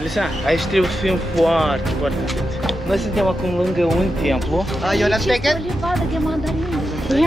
Melissa, aici trebuie să fim foarte, foarte atenți. Noi suntem acum lângă un templu. Uh, you wanna take it? o livadă de mandarină.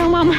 Eu m-am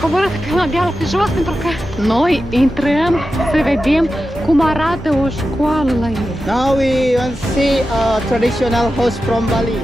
coborât pe la deal pe jos pentru că noi intrăm să vedem cum arată o școală la ei. Now we want to see a traditional house from Bali.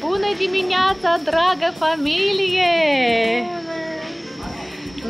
Bună dimineața, dragă familie!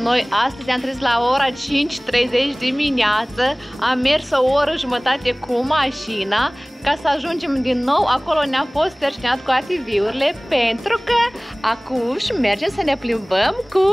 Noi astăzi am trezit la ora 5.30 dimineață, am mers o oră jumătate cu mașina ca să ajungem din nou acolo ne-am fost terșinat cu ATV-urile pentru că acum mergem să ne plimbăm cu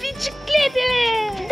bicicletele!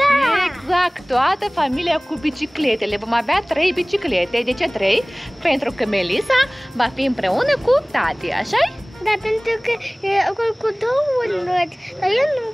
Da! Exact, toată familia cu bicicletele. Vom avea trei biciclete. De ce trei? Pentru că Melissa va fi împreună cu tati, așa -i? Da, pentru că e acolo cu două roți, dar eu nu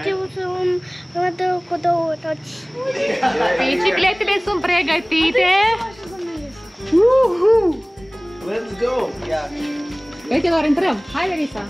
știu să mă duc cu două roți. Bicicletele sunt pregătite. Let's go! Yeah. Fetelor, intrăm. Hai, Melissa.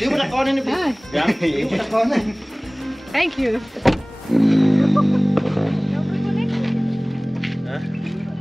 You put a corn in the Hai. You put a corn in. Thank you.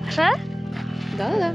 Așa? Da, da,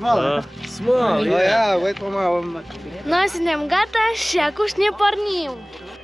da. It's small. Uh, small, Oh yeah. yeah, wait for my Noi suntem gata și acum ne pornim.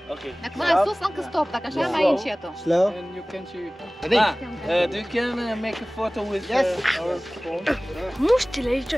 Okay. Dacă mâna sus, încă stop, dacă așa mai încetul. Slow. And you can see. Ready? Ah, uh, do you can uh, make a photo with Yes. uh, our phone? Muștile aici,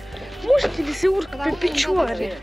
muștile se urcă pe picioare.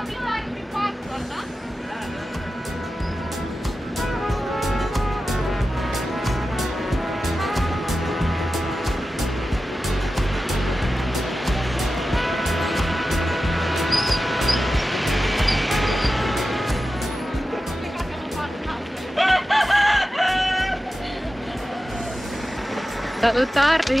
Salutare!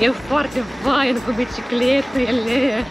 E foarte fain cu bicicletele!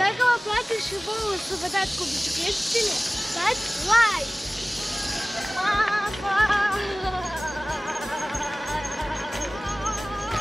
Dacă vă place și vouă să vă dați cu bicicletele, dați like!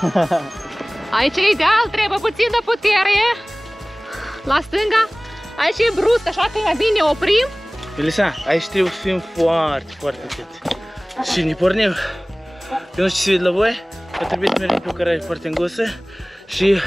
Aici e ideal, trebuie puțină putere. La stânga. Aici e brusc, așa că e mai bine oprim. Melissa, aici trebuie să fim foarte, foarte atenți. Și ne pornim. Eu nu știu ce se vede la voi, că trebuie să mergem pe o cărare foarte îngustă și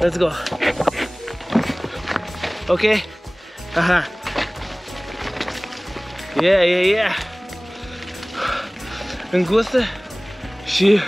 let's go. Ok? Aha. Yeah, yeah, yeah. Îngustă și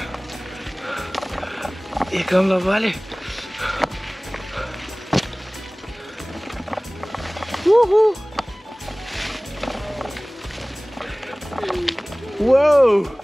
e cam la vale. Uhu! Wow!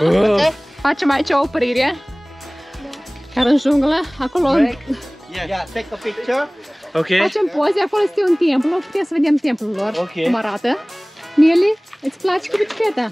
Wow. Facem aici o oprire. Chiar în junglă, acolo Yeah, yeah, take a picture. Ok. facem poze, acolo este un templu, putem să vedem templul lor, Ok. cum arată. Meli, îți place cu bicicleta?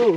Eu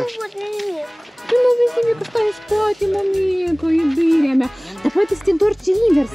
nu văd nimic. Tu nu vezi nimic că stai în spate, mămică, iubirea mea. Dar poate să te întorci invers,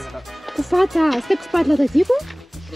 cu fața, stai cu spatele la tăticul?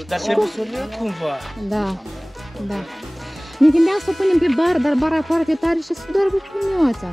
Dar trebuie să le cumva. Da, da. Ne gândeam să o punem pe bar, dar bara e foarte tare și să doar cu cunioța.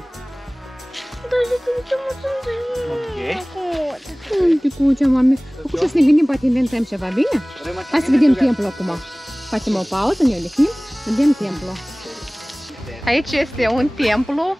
Dar de când ce mă sunt Ok. Uite cu ce mami. Acum să ne gândim, poate inventăm ceva, bine? Hai să vedem templul acum. Facem o pauză, ne odihnim, vedem templu. Aici este un templu,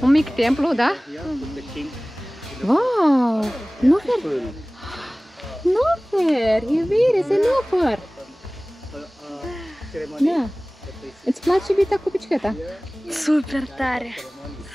un mic templu, da? Wow! Nofer! Nofer! Iubire, se nofer! Da. Îți place iubita cu bicicleta? Super tare.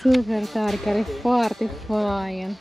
Super tare, care e foarte fain.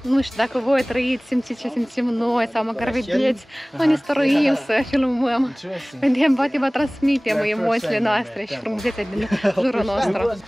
Nu știu dacă voi trăiți, simțiți ce simțim noi sau măcar vedeți, noi ne stăruim să filmăm. Vedem, poate vă transmitem emoțiile noastre și frumusețea din jurul nostru.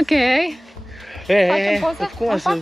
Ok, E, Facem e, poză? cum o să...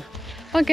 ok.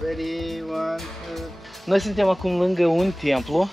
Ready, one, two. Noi suntem acum lângă un templu,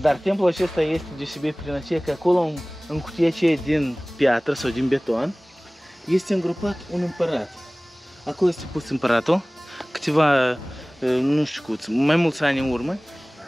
dar templul acesta este deosebit prin aceea că acolo în, în cutia aceea din piatră sau din beton este îngropat un împărat. Acolo este pus împăratul, câteva, eh, nu știu câți, mai mulți ani în urmă,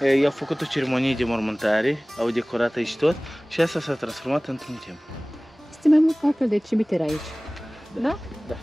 eh, i-au făcut o ceremonie de mormântare, au decorat aici tot și asta s-a transformat într-un templu. Este mai mult ca un fel de cimitir aici. Da? Da.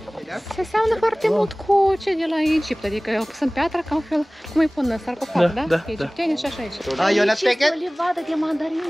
Se seamănă foarte mult cu ce de la Egipt, adică au pus în piatră ca un fel, cum îi pun în sarcofag, Da, da? da, da. Egipteni și așa aici. Ah, you wanna take este it? o livadă de mandarină.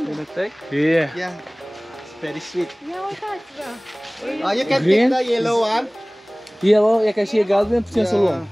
E, Yeah. It's very sweet. Ia uitați, da. Ah, you can Green take the yellow one. el, e ca și e galben, putem să luăm.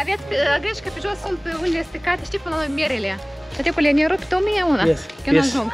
Aveți pe, greși că pe jos sunt unele stecate, știi, până la merele. Tăticule, ne rupt o mie una. Yes, Că nu yes. ajung.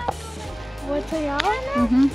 Voi să iau? Mhm.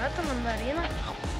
Iată mandarina.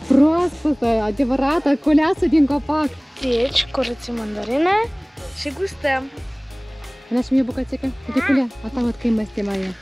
Proaspătă, adevărată, coleasă din copac. Deci, curățim mandarine și gustăm. Ia și mie bucățică. Tăticule, a ta văd că e mai la ea.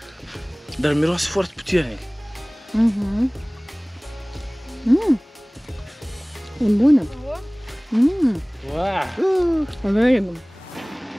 Dar miroase foarte puternic. Mhm. Mm. E bună. Mm. Wow! Uh, very good.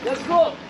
Let's go!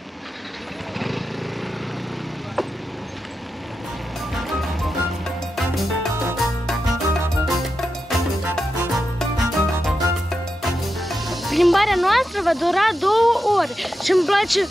Plimbarea noastră va dura două ore și îmi place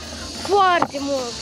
foarte mult.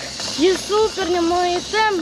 E super, ne mai uităm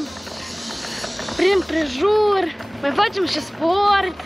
prin prejur, mai facem și sport.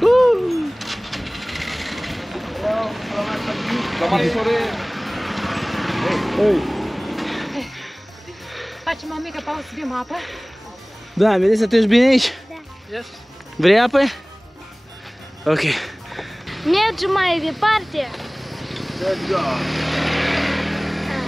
Uh! Facem o mică pauză să bem apă. Da, Melissa, tu ești bine aici? Yes. Vrei apă? Ok. Mergem mai departe. Go.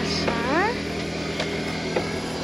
Așa.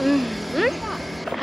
Mhm.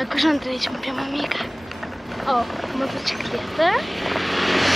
Acum trecem pe mămica. O motocicletă.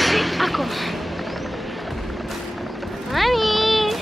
Și acum. Mami!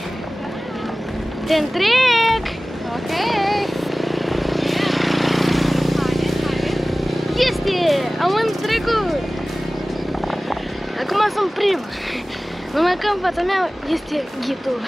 Te întreg! Ok. Este! Am întrecut! Acum sunt primă. Numai că în fața mea este ghidul.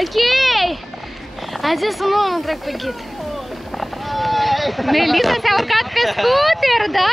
Ok! A zis să nu mă întreg pe ghid. Melissa s-a urcat pe scooter, da?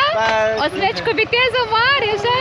O să mergi cu viteză mare, așa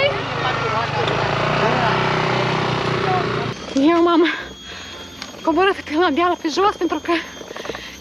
Eu m-am coborât pe la deală pe jos pentru că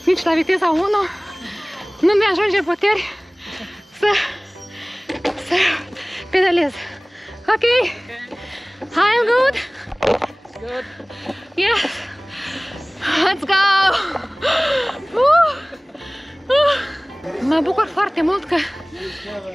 nici la viteza 1 nu mi-ajunge puteri să, să pedalez. Ok? I'm good? Good. Yes! Let's go! Uh! Uh! Mă bucur foarte mult că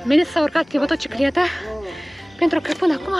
Melissa s-a urcat pe motocicletă pentru că până acum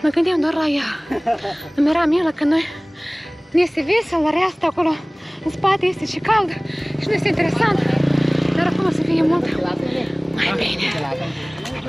mă gândeam doar la ea. Îmi era milă că noi nu este vesel, dar asta acolo în spate este și cald și nu este interesant. Dar acum o să fie mult mai bine.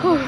Uh.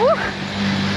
Uh.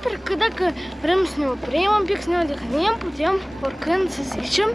Și e super că dacă vrem să ne oprim un pic, să ne odihnim, putem oricând să zicem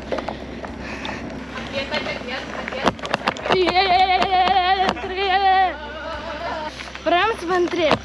Vreau să vă întreb,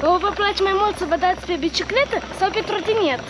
vă vă place mai mult să vă dați pe bicicletă sau pe trotinet?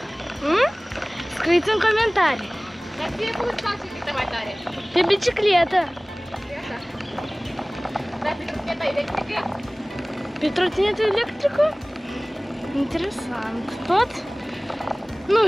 Hm?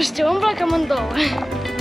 Scrieți în comentarii. Dar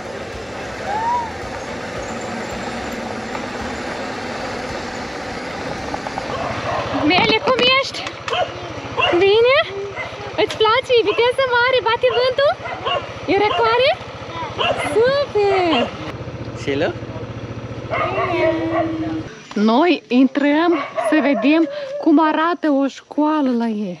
cum arată o școală la ei.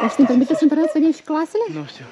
Deci ne permite să întărăm să vedem și clasele? Nu știu.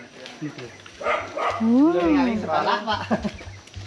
Nu trebuie. Wow.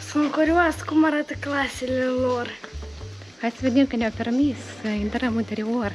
Sunt curioasă cum arată clasele lor. Hai să vedem că ne-au permis să intrăm în interior.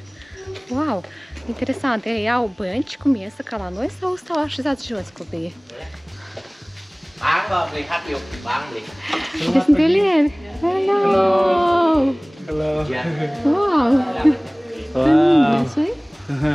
Wow, interesant. Ei au bănci cu mesă ca la noi sau stau așezați jos copiii? Deci sunt elevi. Hello! Hello. Wow! Wow. Așa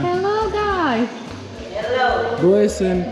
Hello, guys! Boys sunt...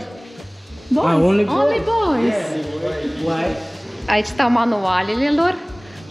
Boys! Ah, only boys? Only boys! Why? Aici stau manualele lor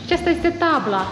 și asta este tabla.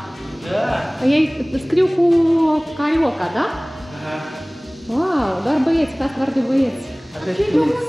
Da. Ei scriu cu carioca, da? Wow, doar băieți, clasă doar de băieți.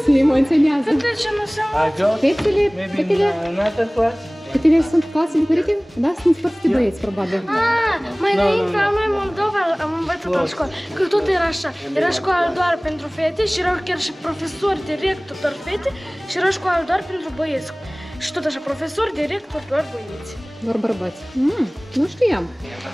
Se emoționează. De ce nu se I go Fetele, maybe in fetele, uh, another class. fetele sunt clase diferite? Da, sunt foarte de băieți, probabil. Ah, mai Nu, înainte nu, nu. la noi în Moldova am învățat la școală că tot era așa. Era școală doar pentru fete și erau chiar și profesori, directori doar fete și era școală doar pentru băieți. Și tot așa, profesori, directori, doar băieți. Doar bărbați. Mm, nu știam.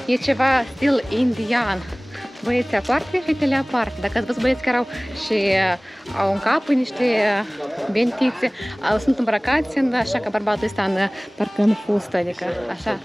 E ceva stil indian. Băieții aparte, fetele aparte. Dacă ați văzut băieți care au și uh, au în cap niște uh, bentițe, uh, sunt îmbrăcați în așa ca bărbatul ăsta în, uh, parcă în fustă, adică așa,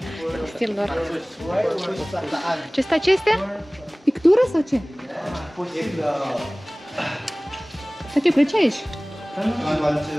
stil lor. Ce stă acestea? Pictură sau ce? Sau ce plăcea aici? I want to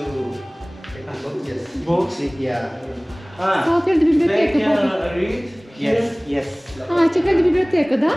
yes. Books? Yeah. Ah. Sau fel de They bibliotecă, can poate. uh, read? Yes. Yes. Ah, ce fel de bibliotecă, da?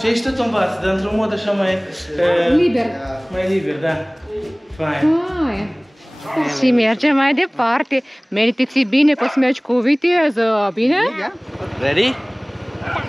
Și aici tot învață, dar într-un mod așa mai... uh, Liber. Mai liber, da. Fine. Hai. Și mergem mai departe. Meriteți bine că o să mergi cu viteză, bine? Ready?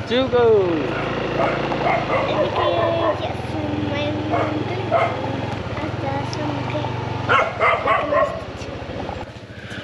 To go!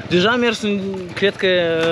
Deja am mers, în, cred că,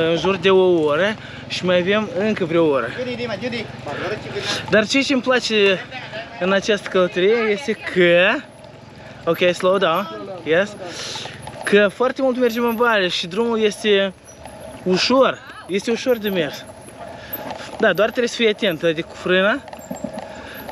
în jur de o oră și mai avem încă vreo oră. Judy, Dima, Judy. Dar ce ce îmi place în această călătorie este că... Ok, slow down. Yes. Că foarte mult mergem în vale și drumul este ușor. Este ușor de mers. Da, doar trebuie să fii atent, adică cu frâna.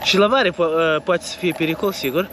Și la vare po- poate să fie pericol, sigur.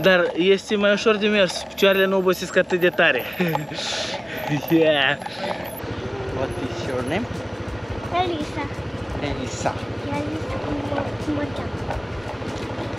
Dar este mai ușor de mers. Picioarele nu obosesc atât de tare. yeah. What is your name? Elisa, Elisa. Elisa cum mă, cum mă cheamă.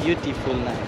Beautiful name.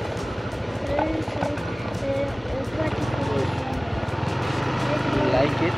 You like it?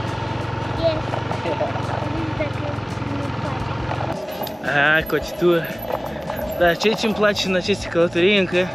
Yes. Dacă nu faci. A, cotitură. Ce îmi place în aceste călătorii încă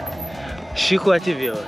și cu ATV-ul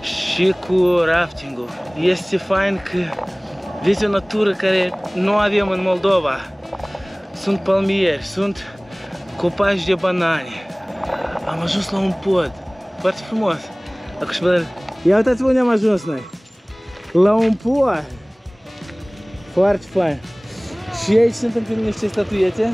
și cu rafting-ul este fain că vezi o natură care nu avem în Moldova. Sunt palmieri, sunt copaci de banane. Am ajuns la un pod foarte frumos. Acum și vă Ia uitați-vă unde am ajuns noi. La un pod. Foarte fain. Și aici sunt încă niște statuete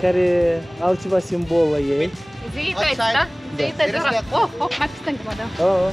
care au ceva simbol la ei. Zități, da? Zități, da? Oh, oh, hai pe stângă, mă, da. Oh, oh.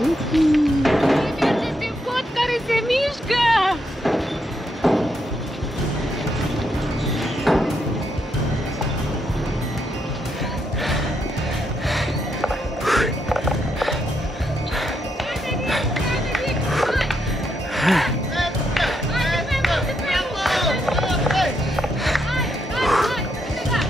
Mergeți pe pod care se mișcă!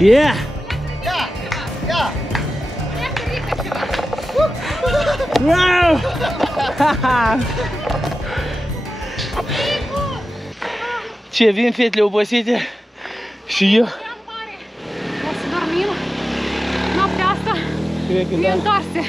Yeah! Wow! Ce, vin fetele obosite și eu O să dormim noaptea asta cred că da. întoarse.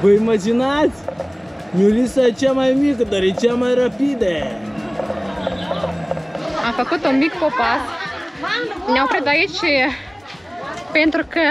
Vă imaginați? Miulisa e cea mai mică, dar e cea mai rapidă. Am făcut un mic popas. Ne-au oprit aici pentru că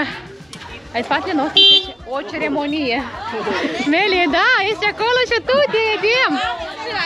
ai spatele nostru este o ceremonie. Melie, da, este acolo și tu te vedem.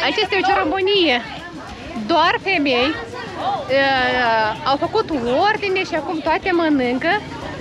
Aici este o ceremonie. Doar femei uh, au făcut ordine și acum toate mănâncă.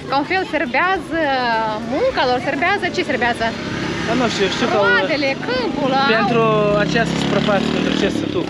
Ca un fel serbează munca lor, serbează, ce serbează? Dar nu știu, știu că au- Roadele, câmpul, au. pentru această suprafață, pentru acest sătuc.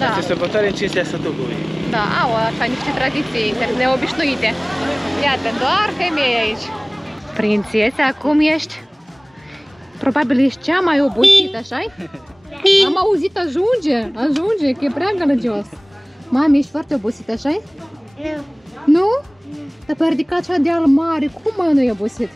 Da, Este sărbătoare în cinstea sătucului. Da, au așa niște tradiții inter- neobișnuite. Iată, doar femei aici. Prințese, acum ești... Probabil ești cea mai obosită, așa Am auzit, ajunge, ajunge, că e prea gălăgios. Mami, ești foarte obosită, așa Nu. Nu? Dar pe ridicat cea de al mare, cum mai nu e obosit?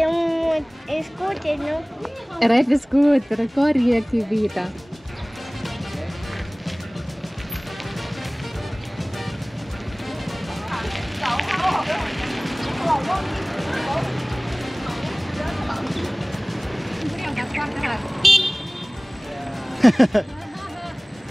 E un e scute, nu? Erai pe scuteră, corect, iubita.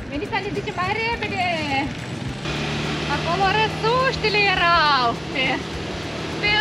Veniți să ne zice mai repede! Acolo răsuștile erau pe, pe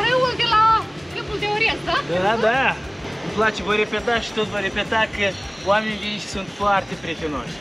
râul de la câmpul de orez, da? Da, da. Îmi place, voi repeta și tot voi repeta că oamenii de aici sunt foarte prietenoși.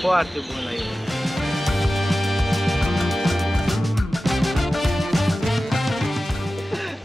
Foarte buni la ei.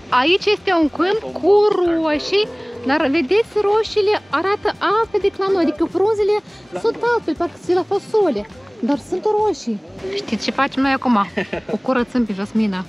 Aici este un câmp cu roșii, dar vedeți, roșiile arată altfel decât la noi, adică frunzele sunt altfel, parcă sunt la fasole, dar sunt roșii. Știți ce facem noi acum? O curățăm pe Jasmina.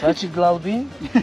Faci glaubin?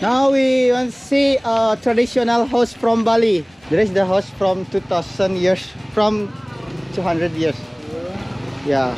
Now we want to see a traditional house from Bali. There is the house from 2000 years, from 200 years. Yeah.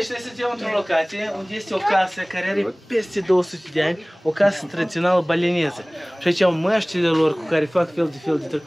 Deci noi suntem într-o locație unde este o casă care are peste 200 de ani, o casă tradițională baleneză. Și aici au măștile lor cu care fac fel de fel de tre-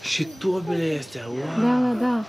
Și tobele astea, wow! Da, da, da.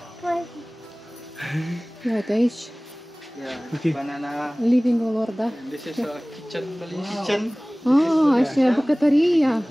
Uite aici, Yeah. Banana. living-ul lor, da. This is a kitchen Malaysia. Kitchen. Ah, aici e bucătăria.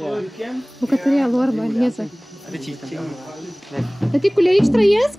Bucătăria lor baleneză. The chicken. Tăticule, aici trăiesc?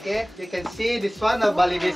Okay, you can see this one a Balinese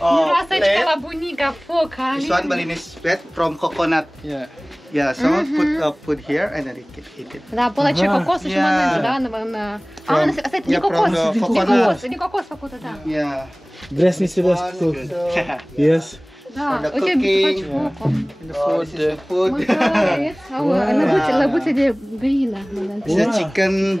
uh, Miroase aici ca plate. la bunica, foc, This one Ali. Balinese plate from coconut. Yeah. Yeah, so put uh, put here and then you can eat it. Da, până ce Aha. cocosul și Yeah. mănânci, da? În, în, a, From- nu, asta e din yeah, cocos. from the Din coconut. cocos, din cocos făcută, da. Yeah. Vrea să ne One, servească cu... so- Yes. Da, For the uite, cooking. faci focul. The Oh, food. this is the food. Mâncare, au lăbuțe, lăbuțe de găină. mănânci. This is the chicken.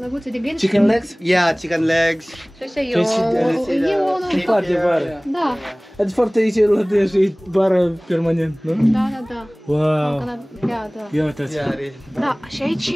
Lăbuțe de găină. Chicken legs? Yeah, chicken legs. Și așa e Păi o, și de- o- e o, Sleep Foarte here. vară. da, De fapt aici e la dej, e bară permanent, nu? da, da, da. Wow! Da, da. Ia uitați! Yeah, it is. Da, și aici,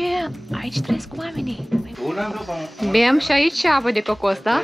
aici trăiesc oamenii. Bem și aici apă de cocos, da?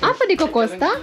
Apă de cocos, da?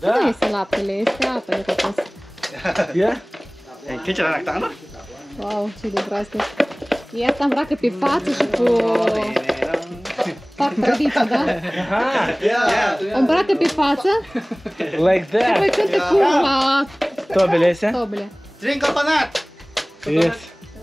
Da. Nu este laptele, este apă de cocos. Ia? Eh, kitchen anak tak Wow, ce de drastic. Ea asta îmbracă pe față și cu... Fac tradiție, da? Aha! Yeah. O îmbracă pe față Like și apoi that! cântă cu la Tobele astea? tobele. Drink coconut. Yes!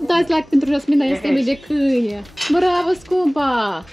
Dați like pentru Jasmina, este mie de câine. Bravo, scumpa!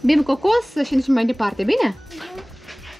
Bem cocos și nici mai departe, bine?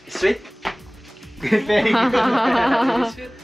Sweet.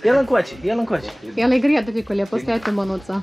Ia-l încoace, ia-l încoace! El e grea, tăticule, păstai tu mânuța.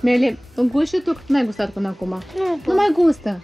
Mele, gust și tu că n-ai gustat până acum. Nu mai gustă.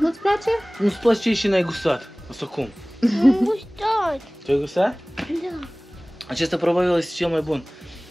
Nu-ți place? Nu-ți place ce și n-ai gustat? Asta cum? Am gustat. Tu ai gustat? Da. Acesta probabil este cel mai bun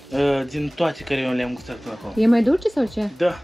uh, din toate care eu le-am gustat până acum. E mai dulce sau ce? Da.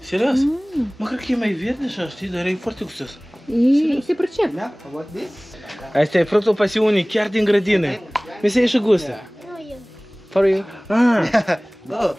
Serios? Mă, cred că e mai verde așa, știi, dar e foarte gustos. E, se percep. Yeah, what this? Asta e fructul pasiunii, chiar din grădină. Mi se ieși gustă. Nu eu. For you. Ah, Oh,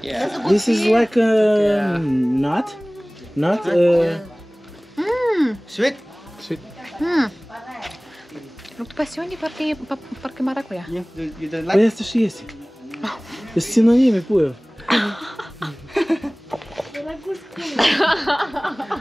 Yeah. this is like a nut. Nut? Uh, sweet. Mm. Fructul pasiunii parcă e, pa- parcă e maracuia. You, you, you don't like? păi asta și este. Sunt sinonime, puiu.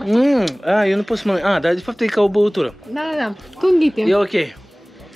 Mm, a, eu nu pot să mănânc. A, dar de fapt e ca o băutură. Da, da, da. Tu înghite. E ok.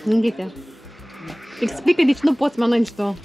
Înghite. Explică de ce nu poți mănânci tu.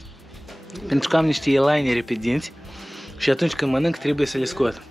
Pentru că am niște elinere pe dinți și atunci când mănânc trebuie să le scot.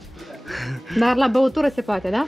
Dar la băutură se poate, da?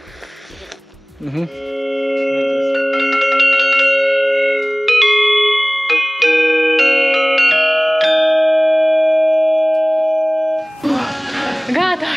Mhm. Gata!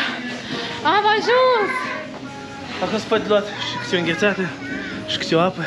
Am ajuns! A fost poate luat și câte o înghețată și câte o apă.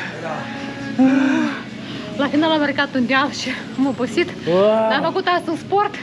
La final am ridicat un deal și am obosit. Wow. Dar am făcut astăzi sport.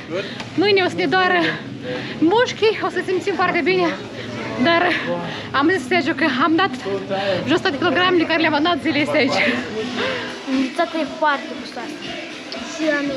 Mâine o să ne doară mușchii, o să simțim foarte bine. Dar am zis Sergiu că am dat jos toate kilogramele care le-am dat zilei astea aici. Înghețata e foarte gustoasă. Și la mine.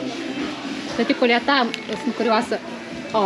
Tăticulea ta, sunt curioasă. Oh,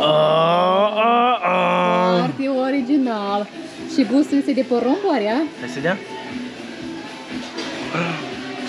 Ah, ah, ah. foarte original. Și gustul este de porumb, oare? a? Hai să dea?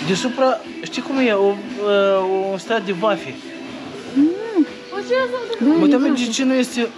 Deasupra, știi cum e? O, uh, un strat de vafe. Da, Mă e teamă vafe. de ce nu este...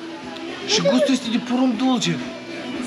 Și gustul este de porumb dulce.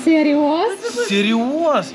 Serios? Serios!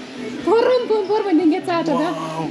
Porumb în formă de înghețată, da? Wow!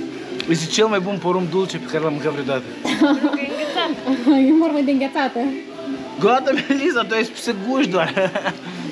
Este cel mai bun porumb dulce pe care l-am mâncat vreodată. E în formă de înghețată. Gata, Melisa, tu ai spus să guși doar.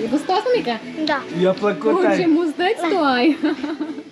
E gustoasă, mică? Da. Mi-a plăcut Cu ce tare. mustăți tu ai?